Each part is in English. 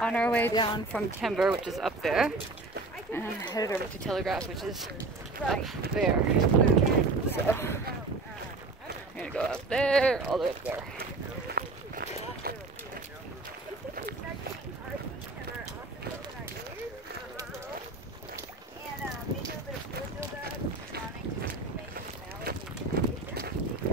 on our way down from Timber, which is up there, and headed over to Telegraph, which is up there. So, I'm gonna go up there, all the way up there.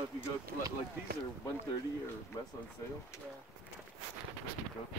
So if you go like, like these are 130 or less on sale. Yeah. If you go through